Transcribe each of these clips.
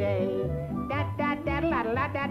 day. Da da da da da da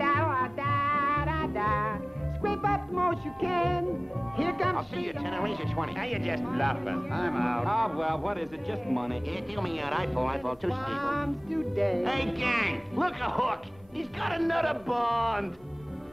da da. Scrape up the most you can. Here comes. I'll see you ten or raise you twenty. Now you're just bluffing. I'm out. Oh well, what is it? Just money. Yeah, deal me out. I fall. I fall too steep. today. Hey gang, look a hook. He's got another bond.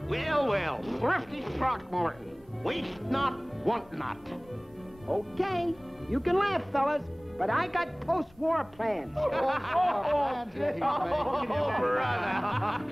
Well, well, thrifty Throckmorton. Waste not, want not. Okay, you can laugh, fellas but I got post-war plans. Oh, brother.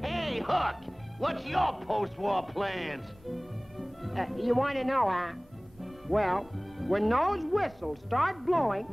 hey, Hook, what's your post-war plans? Uh, you want to know, huh? Well, when those whistles start blowing,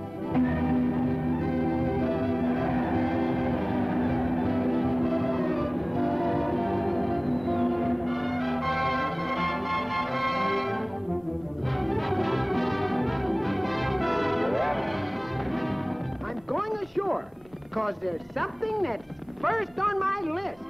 ashore, because there's something that's first on my list.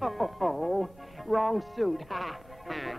Oh, oh, oh, wrong suit. Ha, ha.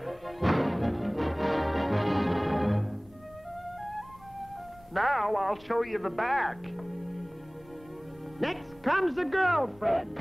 Now I'll show you the back. Next comes the girlfriend.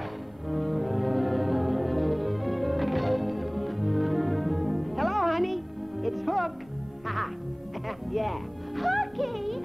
yeah. Hooky!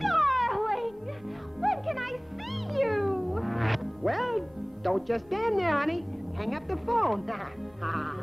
Darling! When can I see you? Well, don't just stand there, honey. Hang up the phone. Ha, ha.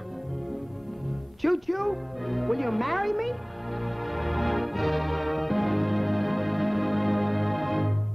Choo Choo, will you marry me?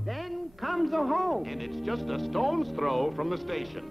Then comes a home. And it's just a stone's throw from the station.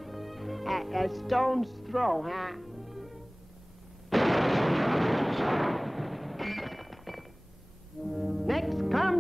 A, a stone's throw, huh?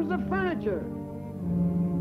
Comes the furniture.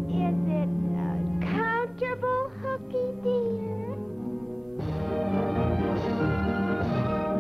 Is it uh, comfortable, Hooky dear?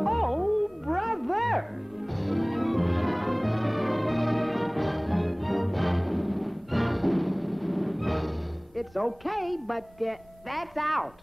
Oh, brother! It's okay, but uh, that's out.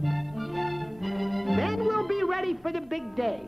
Then we'll be ready for the big day.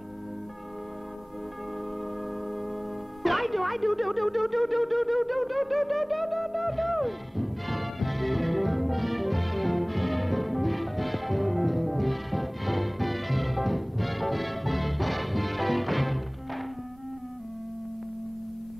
I do, I do, do, do, do, do, do, do, do, do, do, do, do, do, do, do, do.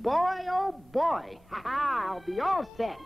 Boy, oh boy, ha ha, I'll be all set.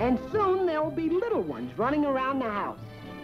And soon there'll be little ones running around the house.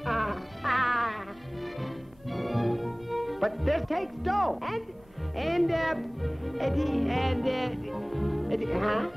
Ah, ah. But this takes dough. And, and, uh, and, and, uh, huh?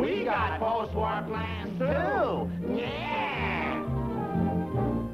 We got post-war plans, too. Yeah!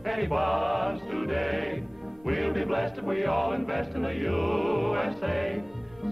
Penny bonds today. We'll be blessed if we all invest in the USA.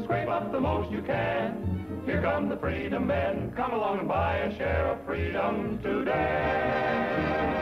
Scrape up the most you can. Here come the freedom men. Come along and buy a share of freedom today.